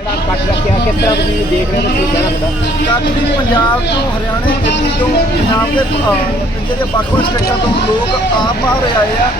ਜਿਹੜਾ ਕੱਟ ਰੱਖਿਆ ਕਿਸ ਤਰ੍ਹਾਂ ਤੁਸੀਂ ਦੇਖ ਰਹੇ ਹੋ ਕੀ ਕਹਿਣਾ ਤੁਹਾਡਾ ਕਾਫੀ ਪੰਜਾਬ ਤੋਂ ਹਰਿਆਣੇ ਦਿੱਲੀ ਤੋਂ ਪੰਜਾਬ ਦੇ ਅਹ, ਦੇ ਵੱਖ-ਵੱਖ ਸਟੇਟਾਂ ਤੋਂ ਲੋਕ ਆਪ ਬਾਹਰ ਆਏ ਆ।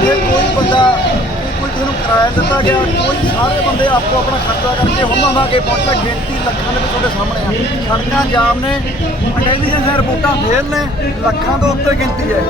ਤੇ ਕੋਈ ਬੰਦਾ ਕਿਸੇ ਨੂੰ ਕਿਰਾਇਆ ਦਿੱਤਾ ਗਿਆ ਕੋਈ ਸਾਰੇ ਬੰਦੇ ਆਪੋ ਆਪਣਾ ਖਰਚਾ ਕਰਕੇ ਉਹਨਾਂ ਦਾ ਕੇ ਪਹੁੰਚਦਾ ਗਿਣਤੀ ਲੱਖਾਂ ਦੇ ਵਿੱਚ ਤੁਹਾਡੇ ਸਾਹਮਣੇ ਆ। ਸੜਕਾਂ ਜਾਮ ਨੇ ਇੰਟੈਲੀਜੈਂਸ ਦੀਆਂ ਰਿਪੋਰਟਾਂ ਫੇਲ ਨੇ ਲੱਖਾਂ ਤੋਂ ਉੱਤੇ ਗਿਣਤੀ ਹੈ।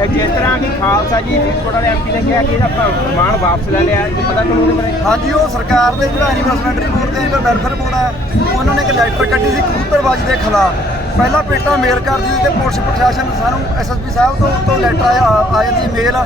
ਇਹ ਜਿਸ ਤਰ੍ਹਾਂ ਕਿ ਖਾਲਸਾ ਜੀ ਫਰੀਦਕੋਟ ਵਾਲੇ ਐਮਪੀ ਨੇ ਕਿਹਾ ਕਿ ਇਹਦਾ ਪ੍ਰਮਾਣ ਵਾਪਸ ਲੈ ਲਿਆ ਇਹ ਪਤਾ ਤੁਹਾਨੂੰ ਉਹਦੇ ਬਾਰੇ ਹਾਂਜੀ ਉਹ ਸਰਕਾਰ ਦੇ ਜਿਹੜਾ ਇਨਵੈਸਟਮੈਂਟ ਰਿਪੋਰਟ ਤੇ ਜਿਹੜਾ ਵੈਲਫੇਅਰ ਬੋਰਡ ਹੈ ਉਹਨਾਂ ਨੇ ਇੱਕ ਲੈਟਰ ਕੱਢੀ ਸੀ ਕਬੂਤਰਬਾਜੀ ਦੇ ਖਿਲਾਫ। ਪਹਿਲਾ ਪੇਟਾ ਮੇਲ ਕਰਦੀ ਤੇ ਪੁਲਿਸ ਪ੍ਰਸ਼ਾਸਨ ਸਾਨੂੰ ਐਸਐਸਪੀ ਸਾਹਿਬ ਤੋਂ ਤੋਂ ਲੈਟਰ ਆਇਆ ਆ ਜਾਂਦੀ ਸੀ ਮੇਲ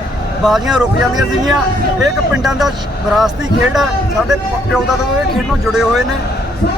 ਬਾਜ਼ੀਆਂ ਰੁਕ ਜਾਂਦੀਆਂ ਸੀਗੀਆਂ। ਇਹ ਇੱਕ ਪਿੰਡਾਂ ਦਾ ਵਿਰਾਸਤੀ ਖੇਡ ਹੈ ਸਾਡੇ ਪ- ਪਿਓ ਦਾ ਇਹ ਖੇਡ ਨਾਲ ਜੁੜੇ ਹੋਏ ਨੇ।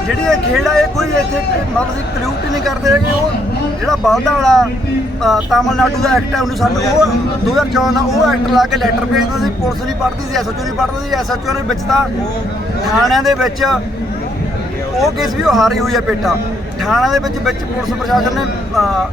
ਜਿਹੜੀ ਇਹ ਖੇਡ ਆ, ਇਹ ਕੋਈ ਇੱਥੇ ਮਤਲਬ ਅਸੀਂ ਕਲੂਟ ਹੀ ਨਹੀਂ ਕਰਦੇ ਹੈਗੇ ਉਹ। ਜਿਹੜਾ ਬਲਦਾ ਵਾਲਾ ਤਾਮਿਲਨਾਡੂ ਦਾ ਐਕਟ ਹੈ ਉਹਨੂੰ ਸਾਨੂੰ ਉਹ 2014 ਦਾ ਉਹ ਐਕਟ ਲਾ ਕੇ ਲੈਟਰ ਭੇਜਦਾ ਸੀ। ਪੁਲਿਸ ਨਹੀਂ ਪੜ੍ਹਦੀ ਸੀ ਐਸਐਚਓ ਨਹੀਂ ਪੜ੍ਹਦੀ ਸੀ। ਐਸਐਚਓ ਦੇ ਵਿੱਚ ਤਾਂ ਥਾਣਿਆਂ ਦੇ ਵਿੱਚ ਉਹ ਕੇਸ ਵੀ ਉਹ ਹਾਰੀ ਹੋਈ ਹੈ ਪੇਟਾ। ਥਾਣਾ ਦੇ ਵਿੱਚ ਵਿੱਚ ਪੁਲਿਸ ਪ੍ਰਸ਼ਾਸਨ ਨੇ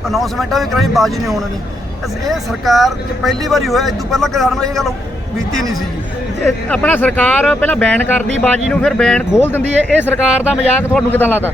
ਅਨਾਉਂਸਮੈਂਟਾਂ ਵੀ ਕਰਾਈ, ਬਾਜੀ ਨਹੀਂ ਹੋਣ ਦੀ। ਅਸ- ਇਹ ਸਰਕਾਰ 'ਚ ਪਹਿਲੀ ਵਾਰੀ ਹੋਇਆ ਇਸ ਤੋਂ ਪਹਿਲਾਂ ਕਦੇ ਸਾਡੇ ਨਾਲ ਇਹ ਗੱਲ ਬੀਤੀ ਨਹੀਂ ਸੀ ਜੀ। ਇਹ ਆਪਣਾ ਸਰਕਾਰ ਪਹਿਲਾਂ ਬੈਨ ਕਰਦੀ ਬਾਜੀ ਨੂੰ ਫਿਰ ਬੈਨ ਖੋਲ ਦਿੰਦੀ ਹੈ ਇਹ ਸਰਕਾਰ ਦਾ ਮਜ਼ਾਕ ਤੁਹਾਨੂੰ ਕਿਦਾਂ ਲੱਗਦਾ?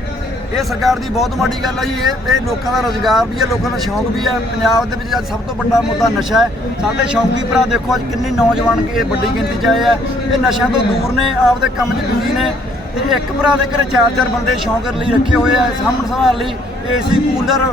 ਇਹ ਸਰਕਾਰ ਦੀ ਬਹੁਤ ਮਾੜੀ ਗੱਲ ਹੈ ਜੀ ਇਹ ਇਹ ਲੋਕਾਂ ਦਾ ਰੋਜ਼ਗਾਰ ਵੀ ਹੈ ਲੋਕਾਂ ਦਾ ਸ਼ੌਂਕ ਵੀ ਹੈ ਪੰਜਾਬ ਦੇ ਵਿੱਚ ਅੱਜ ਸਭ ਤੋਂ ਵੱਡਾ ਮੁੱਦਾ ਨਸ਼ਾ ਹੈ। ਸਾਡੇ ਸ਼ੌਂਕੀ ਭਰਾ ਦੇਖੋ ਅੱਜ ਕਿੰਨੇ ਨੌਜਵਾਨ ਕਿ ਵੱਡੀ ਗਿਣਤੀ 'ਚ ਆਏ ਆ। ਇਹ ਨਸ਼ਿਆਂ ਤੋਂ ਦੂਰ ਨੇ ਆਪਦੇ ਕੰਮ 'ਚ ਬਿਜ਼ੀ ਨੇ। ਤੇ ਇੱਕ ਭਰਾ ਦੇ ਘਰੇ ਚਾਰ ਚਾਰ ਬੰਦੇ ਸ਼ੌਂਕ ਲਈ ਰੱਖੇ ਹੋਏ ਆ ਸਾਂਭਣ ਸੰਭਾਲ ਲਈ ਏਸੀ ਕੂਲਰ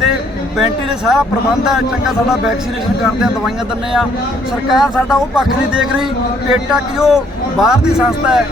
ਤੇ ਬੈਂਟੀ ਦੇ ਸਾਰਾ ਪ੍ਰਬੰਧ ਹੈ ਚੰਗਾ ਸਾਡਾ ਵੈਕਸੀਨੇਸ਼ਨ ਕਰਦੇ ਆ ਦਵਾਈਆਂ ਦਿੰਨੇ ਆ। ਸਰਕਾਰ ਸਾਡਾ ਉਹ ਪੱਖ ਨਹੀਂ ਦੇਖ ਰਹੀ ਪੇਟਾ ਕਿ ਉਹ ਬਾਹਰ ਦੀ ਸੰਸਥਾ ਹੈ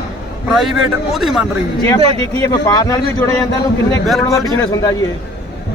ਪ੍ਰਾਈਵੇਟ ਉਹਦੀ ਮੰਨ ਰਹੀ ਜੇ ਆਪਾਂ ਦੇਖੀਏ ਵਪਾਰ ਨਾਲ ਵੀ ਜੁੜਿਆ ਜਾਂਦਾ ਇਹਨੂੰ ਕਿੰਨੇ ਕਰੋੜ ਦਾ ਬਿਲਕੁਲ ਜੀ। ਬਿਜ਼ਨਸ ਹੁੰਦਾ ਜੀ ਇਹ।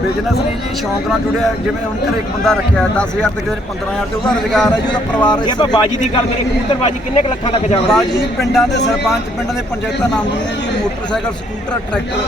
ਬਿਜ਼ਨਸ ਨਹੀਂ ਜੀ ਸ਼ੌਂਕ ਨਾਲ ਜੁੜਿਆ। ਜਿਵੇਂ ਹੁਣ ਘਰੇ ਇੱਕ ਬੰਦਾ ਰੱਖਿਆ 10000 ਤੇ ਕਿਸੇ ਨੇ 15000 ਤੇ ਉਹਦਾ ਰੁਜ਼ਗਾਰ ਹੈ ਜੀ ਉਹਦਾ ਪਰਿਵਾਰ ਜੇ ਆਪਾਂ ਬਾਜੀ ਦੀ ਗੱਲ ਕਰੀਏ ਕਬੂਤਰਬਾਜੀ ਕਿੰਨੇ ਕੁ ਲੱਖਾਂ ਤੱਕ ਜਾਵੜਦੀ ਬਾਜੀ ਜੀ ਪਿੰਡਾਂ ਦੇ ਸਰਪੰਚ ਪਿੰਡਾਂ ਦੇ ਪੰਚਾਇਤਾਂ ਨਾਮ ਦਿੰਦੇ ਜੀ motorcycle scooter tractor.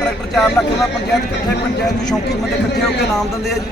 Tractor 4 lakh ਦਾ ਪੰਚਾਇਤ ਇਕੱਠੇ ਪੰਚਾਇਤ ਸ਼ੌਂਕੀ ਬੰਦੇ ਇਕੱਠੇ ਹੋ ਕੇ ਨਾਮ ਦਿੰਦੇ ਆ ਜੀ।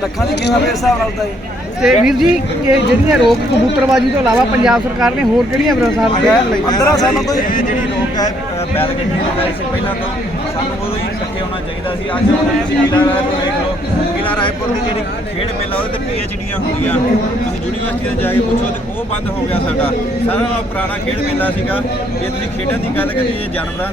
ਲੱਖਾਂ ਦੀ ਕੀਮਤ ਇਸ ਹਿਸਾਬ ਨਾਲ ਹੁੰਦਾ ਹੈ ਤੇ ਵੀਰ ਜੀ ਇਹ ਜਿਹੜੀਆਂ ਰੋਕ ਕਬੂਤਰਬਾਜੀ ਤੋਂ ਇਲਾਵਾ ਪੰਜਾਬ ਸਰਕਾਰ ਨੇ ਹੋਰ ਕਿਹੜੀਆਂ ਵਿਵਸਥਾ ਕਰਨ ਲਈ 15 ਸਾਲਾਂ ਤੋਂ ਇਹ ਜਿਹੜੀ ਰੋਕ ਹੈ ਅ, ਬੈਲ ਗੱਡੀ ਦੀ ਲਾਈ ਸੀ ਪਹਿਲਾਂ ਤੋਂ ਸਾਨੂੰ ਉਦੋਂ ਹੀ ਇਕੱਠੇ ਹੋਣਾ ਚਾਹੀਦਾ ਸੀ ਅੱਜ ਹੁਣ ਤੁਸੀਂ ਕਿਲਾ ਰਾਏਪੁਰ ਦੇਖ ਲਓ ਕਿਲਾ ਰਾਏਪੁਰ ਦੀ ਜਿਹੜੀ ਖੇਡ ਮੇਲਾ ਉਹਦੇ ਤੇ ਪੀਐਚਡੀਆਂ ਹੁੰਦੀਆਂ ਤੁਸੀਂ ਯੂਨੀਵਰਸਿਟੀ ਤੇ ਜਾ ਕੇ ਪੁੱਛੋ ਤੇ ਉਹ ਬੰਦ ਹੋ ਗਿਆ ਸਾਡਾ ਸਾਰਾ ਨਾਲੋਂ ਪੁਰਾਣਾ ਖੇਡ ਮੇਲਾ ਸੀਗਾ ਜੇ ਤੁਸੀਂ ਖੇਡਾਂ ਦੀ ਗੱਲ ਕਰੀਏ ਜਾਨਵਰਾਂ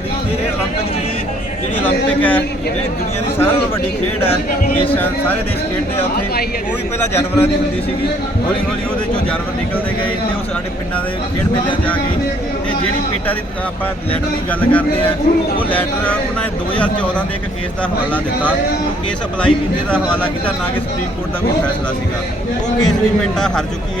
ਦੀ ਤੇ ਇਹ 올림픽 ਜਿਹੜੀ ਜਿਹੜੀ 올림픽 ਹੈ ਜਿਹੜੀ ਦੁਨੀਆ ਦੀ ਸਾਰਿਆਂ ਨਾਲੋਂ ਵੱਡੀ ਖੇਡ ਹੈ ਦੇਸ਼ਾਂ ਸਾਰੇ ਦੇਸ਼ ਖੇਡਦੇ ਆ ਉੱਥੇ ਉਹ ਵੀ ਪਹਿਲਾਂ ਜਾਨਵਰਾਂ ਦੀ ਹੁੰਦੀ ਸੀਗੀ ਹੌਲੀ ਹੌਲੀ ਉਹਦੇ ਚੋਂ ਜਾਨਵਰ ਨਿਕਲਦੇ ਗਏ ਤੇ ਉਹ ਸਾਡੇ ਪਿੰਡਾਂ ਦੇ ਖੇਡ ਮੇਲਿਆਂ 'ਚ ਆ ਗਏ ਤੇ ਜਿਹੜੀ ਪੇਟਾ ਦੀ ਆਪਾਂ ਲੈਟਰ ਦੀ ਗੱਲ ਕਰਦੇ ਆ ਉਹ ਲੈਟਰ ਉਹਨਾਂ ਨੇ 2014 ਦੇ ਇੱਕ ਕੇਸ ਦਾ ਹਵਾਲਾ ਦਿੱਤਾ ਉਹ ਕੇਸ ਅਪਲਾਈ ਕੀਤੇ ਦਾ ਹਵਾਲਾ ਕੀਤਾ ਨਾ ਕਿ ਸੁਪਰੀਮ ਕੋਰਟ ਦਾ ਕੋਈ ਫੈਸਲਾ ਸੀਗਾ ਉਹ ਕੇਸ ਦੀ ਪੇਟਾ ਹਾਰ ਚੁੱਕੀ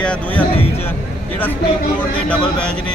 ਹੈ 2023 ਚ ਜਿਹੜਾ ਸੁਪਰੀਮ ਕੋਰਟ ਦੇ ਡਬਲ ਬੈਚ ਨੇ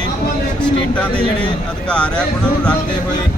ਸਟੇਟਾਂ ਦੇ ਜਿਹੜੇ ਅਧਿਕਾਰ ਹੈ ਉਹਨਾਂ ਨੂੰ ਰੱਖਦੇ ਹੋਏ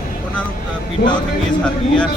ਉਹਨਾਂ ਉੱਥੇ ਕੇਸ ਹਾਰ ਗਈ ਹੈ।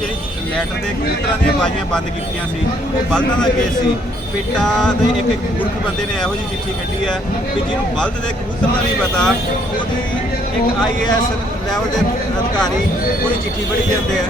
ਜਿਹੜੀ ਲੈਟਰ ਦੇ ਕਬੂਤਰਾਂ ਦੀਆਂ ਬਾਜ਼ੀਆਂ ਬੰਦ ਕੀਤੀਆਂ ਸੀ ਉਹ ਬਲਦਾਂ ਦਾ ਕੇਸ ਸੀ। ਪੀਟਾ ਦੇ ਇੱਕ ਇੱਕ ਮੂਰਖ ਬੰਦੇ ਨੇ ਇਹੋ ਜਿਹੀ ਚਿੱਠੀ ਕੱਢੀ ਹੈ ਕਿ ਜਿਹਨੂੰ ਬਲਦ ਦੇ ਕਬੂਤਰ ਦਾ ਨਹੀਂ ਪਤਾ ਉਹਦੀ ਇੱਕ ਆਈਏਐਸ ਲੈਵਲ ਦੇ ਅਧਿਕਾਰੀ ਉਹਦੀ ਚਿੱਠੀ ਪੜ੍ਹੀ ਜਾਂਦੇ ਆ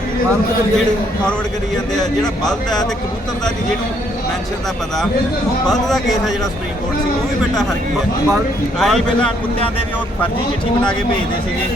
ਜਿਹੜੇ ਫਾਰਵਰਡ ਕਰੀ ਜਾਂਦੇ ਆ ਜਿਹੜਾ ਬਲਦ ਹੈ ਤੇ ਕਬੂਤਰ ਦਾ ਜਿਹਨੂੰ ਮੈਂਸ਼ਨ ਦਾ ਪਤਾ ਉਹ ਬਲਦ ਦਾ ਕੇਸ ਹੈ ਜਿਹੜਾ ਸੁਪਰੀਮ ਕੋਰਟ ਸੀ ਉਹ ਵੀ ਬੇਟਾ ਹਰ ਹੈ ਆਈ ਪਹਿਲਾਂ ਕੁੱਤਿਆਂ ਦੇ ਵੀ ਉਹ ਫਰਜ਼ੀ ਚਿੱਠੀ ਬਣਾ ਕੇ ਭੇਜਦੇ ਸੀਗੇ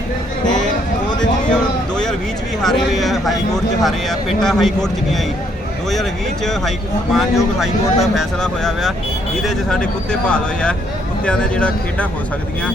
ਤੇ ਉਹਦੇ ਵੀ ਉਹ 2020 ਚ ਵੀ ਹਾਰੇ ਹੋਏ ਆ ਹਾਈ ਕੋਰਟ 'ਚ ਹਾਰੇ ਆ, ਪੇਟਾ ਹਾਈ ਕੋਰਟ 'ਚ ਨਹੀਂ ਆਈ। 2020 ਚ ਹਾਈ ਮਾਨਯੋਗ ਹਾਈ ਕੋਰਟ ਦਾ ਫੈਸਲਾ ਹੋਇਆ ਹੋਇਆ ਜਿਹਦੇ 'ਚ ਸਾਡੇ ਕੁੱਤੇ ਭਾਲ ਹੋਏ ਆ, ਕੁੱਤਿਆਂ ਦੇ ਜਿਹੜਾ ਖੇਡਾਂ ਹੋ ਸਕਦੀਆਂ,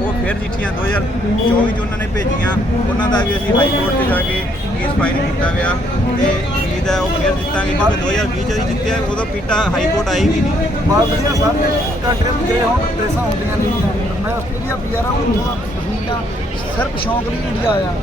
ਉਹ ਫਿਰ ਚਿੱਠੀਆਂ 2024 ਚ ਉਹਨਾਂ ਨੇ ਭੇਜੀਆਂ, ਉਹਨਾਂ ਦਾ ਵੀ ਅਸੀਂ ਹਾਈ ਕੋਰਟ 'ਚ ਜਾ ਕੇ ਕੇਸ ਫਾਈਲ ਕੀਤਾ ਹੋਇਆ ਤੇ ਉਮੀਦ ਹੈ ਉਹ ਫਿਰ ਜਿੱਤਾਂਗੇ ਕਿਉਂਕਿ 2020 ਚ ਅਸੀਂ ਜਿੱਤਿਆ, ਉਦੋਂ ਪੀਟਾ ਹਾਈ ਕੋਰਟ ਆਈ ਵੀ ਨਹੀਂ। ਬਹੁਤ ਵਧੀਆ ਸਾਰੇ ਕੰਟਰੀਆਂ ਵਿੱਚ ਗਏ ਹੁਣ ਡਰੈਸਾਂ ਹੁੰਦੀਆਂ ਨੇ। ਮੈਂ ਆਸਟ੍ਰੇਲੀਆ ਪੀਆਰ ਆ, ਉੱਥੋਂ ਦਾ ਸਿਰਫ ਸ਼ੌਂਕ ਲਈ ਇੰਡੀਆ ਆਇਆ।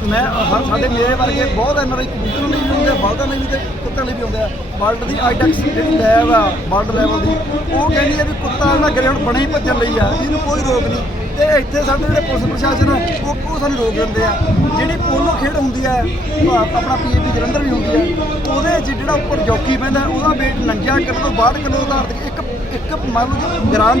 ਮੈਂ ਹਰ ਸਾਡੇ ਮੇਰੇ ਵਰਗੇ ਬਹੁਤ ਐਨਆਰਆਈ ਕਬੂਤਰ ਲਈ ਵੀ ਹੁੰਦੇ ਆ ਬਲਦਾਂ ਲਈ ਵੀ ਤੇ ਕੁੱਤਿਆਂ ਲਈ ਵੀ ਹੁੰਦੇ ਆ। ਵਰਲਡ ਦੀ ਆਈਟੈਕਸ ਜਿਹੜੀ ਲੈਬ ਆ ਵਰਲਡ ਲੈਵਲ ਦੀ, ਉਹ ਕਹਿੰਦੀ ਆ ਵੀ ਕੁੱਤਾ ਨਾ ਕਰੇ ਬਣੇ ਹੀ ਭੱਜਣ ਲਈ ਆ, ਇਹਨੂੰ ਕੋਈ ਰੋਕ ਨਹੀਂ। ਤੇ ਇੱਥੇ ਸਾਡੇ ਜਿਹੜੇ ਪੁਲਿਸ ਪ੍ਰਸ਼ਾਸਨ ਆ, ਉਹ ਉਹ ਸਾਨੂੰ ਰੋਕ ਦਿੰਦੇ ਆ। ਜਿਹੜੀ ਪੋਲੋ ਖੇਡ ਹੁੰਦੀ ਆ ਉਹ ਆਪਣਾ ਪੀਏਪੀ ਜਲੰਧਰ ਵੀ ਹੁੰਦੀ ਆ, ਉਹਦੇ 'ਚ ਜਿਹੜਾ ਉੱਪਰ ਜੋਕੀ ਪੈਂਦਾ, ਉਹਦਾ weight 49 ਕਿਲੋ ਤੋਂ 62 ਕਿਲੋ ਦਾ ਇੱਕ ਇੱਕ ਮੰਨ ਲਓ ਕਿ ਗ੍ਰਾਮ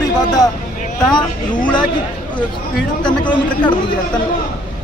ਵੀ ਵਾਧਾ ਤਾਂ ਰੂਲ ਹੈ ਕਿ ਸਪੀਡ 3 ਕਿਲੋਮੀਟਰ ਘਟਦੀ ਹੈ, ਤਿੰਨ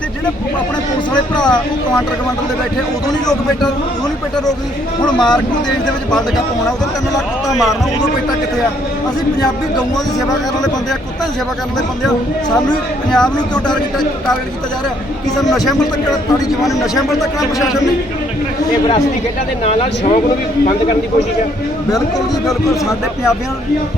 ਤੇ ਜਿਹੜੇ ਆਪਣੇ ਪੁਲਿਸ ਵਾਲੇ ਭਰਾ, ਉਹ ਕਮਾਂਡਰ ਕਮਾਂਡਰ ਦੇ ਬੈਠੇ, ਉਦੋਂ ਨਹੀਂ ਰੋਕ ਬੈਠਾ ਉਦੋਂ ਨਹੀਂ ਬੈਠਾ ਰੋਕਦੀ। ਹੁਣ ਮਾਰਕ ਨੂੰ ਦੇਸ਼ ਦੇ ਵਿੱਚ ਵਰਲਡ ਕੱਪ ਹੋਣਾ ਉਦੋਂ 3 ਲੱਖ ਕੁੱਤਾ ਮਾਰਨਾ, ਉਦੋਂ ਬੈਠਾ ਕਿੱਥੇ ਆ? ਅਸੀਂ ਪੰਜਾਬੀ ਗਊਆਂ ਦੀ ਸੇਵਾ ਕਰਨ ਵਾਲੇ ਬੰਦੇ ਆ, ਕੁੱਤਿਆਂ ਦੀ ਸੇਵਾ ਕਰਨ ਵਾਲੇ ਬੰਦੇ ਆ। ਸਾਨੂੰ ਹੀ ਪੰਜਾਬ ਨੂੰ ਕਿਉਂ ਟਾਰਗੇਟ ਟਾਰਗੇਟ ਕੀਤਾ ਜਾ ਰਿਹਾ? ਕਿ ਸਾਨੂੰ ਨਸ਼ਿਆਂ ਵੱਲ ਤੱਕ ਸਾਡੀ ਜਵਾਨੀ ਨਸ਼ਿਆਂ ਵੱਲ ਤੱਕਣਾ ਪ੍ਰਸ਼ਾਸਨ ਨੇ ਤੇ ਵਿਰਾਸਤੀ ਖੇਡਾਂ ਦੇ ਨਾਲ ਨਾਲ ਸ਼ੌਂਕ ਨੂੰ ਵੀ ਬੰਦ ਕਰਨ ਦੀ ਕੋਸ਼ਿਸ਼ ਹੈ। ਬਿਲਕੁਲ ਜੀ ਬਿਲਕੁਲ। ਸਾਡੇ ਪੰਜਾਬੀਆਂ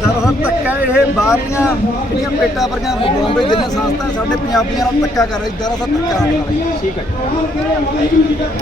ਦਰਅਸਲ ਧੱਕਾ ਇਹ ਬਾਹਰਲੀਆਂ ਜਿਹੜੀਆਂ ਪੇਟਾਂ ਵਰਗੀਆਂ ਬੰਬੇ ਦਿੱਲੀ ਸੰਸਥਾ ਸਾਡੇ ਪੰਜਾਬੀਆਂ ਨਾਲ ਧੱਕਾ ਕਰ ਰਹੀ ਦਰਅਸਲ ਧੱਕਾ ਕਰ ਰਹੀ ਠੀਕ ਹੈ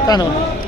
ਧੰਨਵਾਦ।